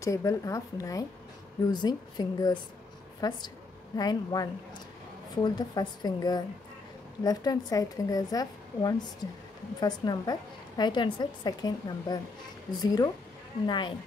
table of 9 using fingers. First 9 1. Fold the first finger. Left hand side fingers of first number, right hand side second number. 0 9.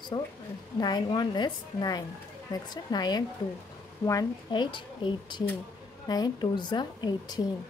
So 9 1 is 9. Next 9 2. 1 8 18. 9 2s are 18.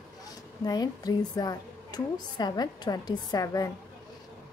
9 3s are 2 7 27.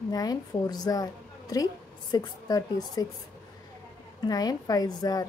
9 4s are 3 6 36. 9 5s are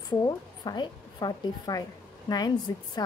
4 5 45. 9 6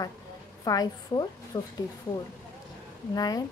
5 4 54. 9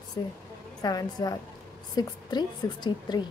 7s are 6 3 63.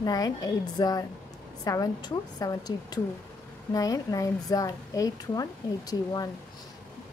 9 8s are 7 2 72. 9 9s are 8 1 81.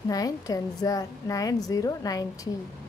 9 10s 9 0 90.